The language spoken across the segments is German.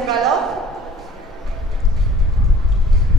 im Galopp.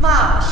Marsch.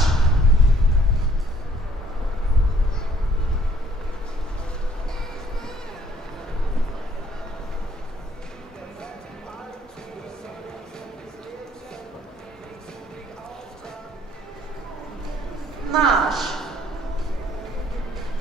Marsch.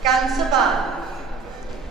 Ganze Bahn.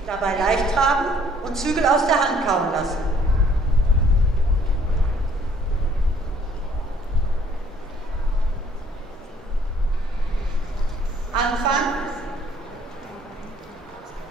Dabei leicht traben und Zügel aus der Hand kauen lassen.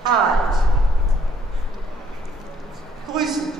Alt. Grüßen.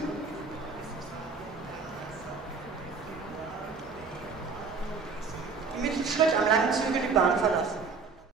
Die Schritt am langen Zügel die Bahn verlassen.